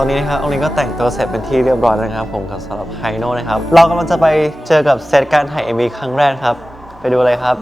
ตอนนี้นะครับองลินก็แต่งตัวเสร็จเป็นที่เรียบร้อยนะครับ ผมกับสำหรับไฮโน่นะครับ เรากำลังจะไปเจอกับเซตการถ่าย MV ครั้งแรกครับ ไปดูเลยครับ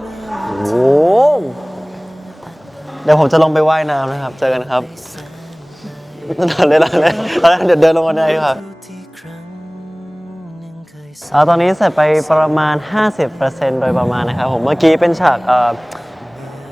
โอ้โหเดี๋ยวผมจะลงไปว่ายน้ำนะครับ เจอกันครับเล่นๆเล่นๆเดี๋ยวเดินลงมาได้ครับเอาตอนนี้เสร็จไปประมาณ 50%โดยประมาณนะครับผมเมื่อกี้เป็นฉากเอ่อ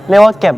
เรียกว่าเก็บ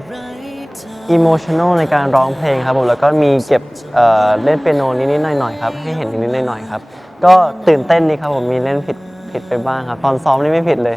อิโมชัน a l ในการร้องเพลงครับผมแล้วก็มีเก็บเอ่อเล่นเปียโนนิดๆหน่อยๆครับให้เห็นนิดๆหน่อยๆครับก็ตื่นเต้นดีครับผมมีเล่นผิดผิดไปบ้างครับ ตอนซ้อมนี่ไม่ผิดเลย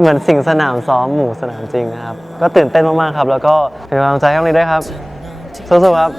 เหมือนสิ่งสนามซ้อมหมู่สนามจริงนะครับ ก็ตื่นเต้นมากๆครับ แล้วก็เป็นกำลังใจให้ตรงนี้ด้วยครับสู้ๆครับ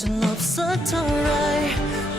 จะหลบสักเท่าไร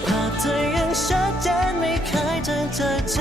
ภาพเธอยังชัดเจนไม่เคยจางจากใจ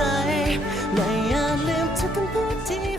ไม่อาจลืมทุกคำพูดที่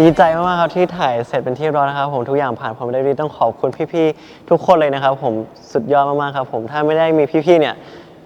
ดีใจมากๆครับที่ถ่ายเสร็จเป็นที่ร้อนนะครับ ผมทุกอย่างผ่านผมได้ดีต้องขอบคุณพี่ๆทุกคนเลยนะครับ ผมสุดยอดมากๆครับ ผมถ้าไม่ได้มีพี่ๆเนี่ย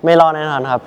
ไม่รอดแน่นอนครับ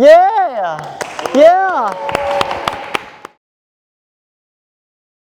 เย้ เย้